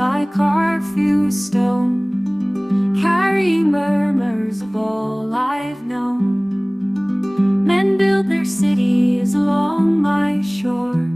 I carve through stone, carry murmurs of all I've known. Men build their cities along my shore.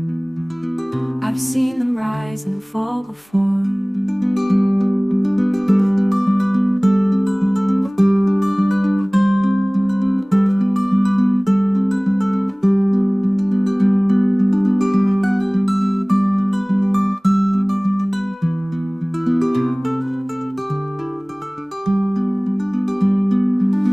I've seen them rise and fall before.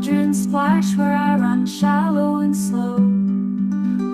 Children splash where I run shallow and slow.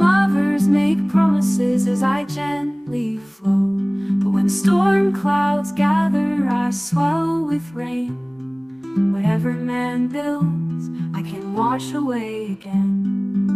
Lovers make promises as I gently flow. But when storm clouds gather, I swell with rain. Whatever man builds, I can wash away again.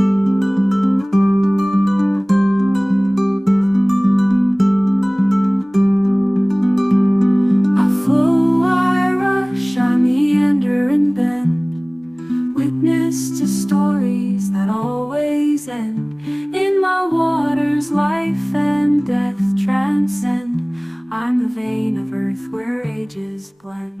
Always. In my waters, life and death transcend. I'm the vein of earth where ages blend.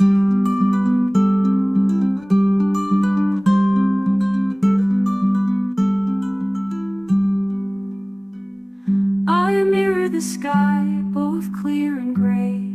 I mirror the sky, both clear and gray.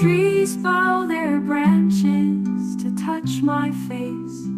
Trees bow their branches to touch my face.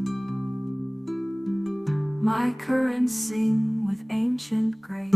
My currents sing with ancient grace.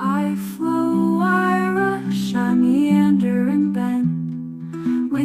I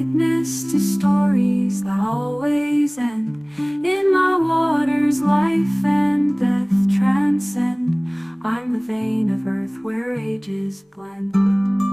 Witness to stories that always end. In my waters, life and death transcend. I'm the vein of earth where ages blend.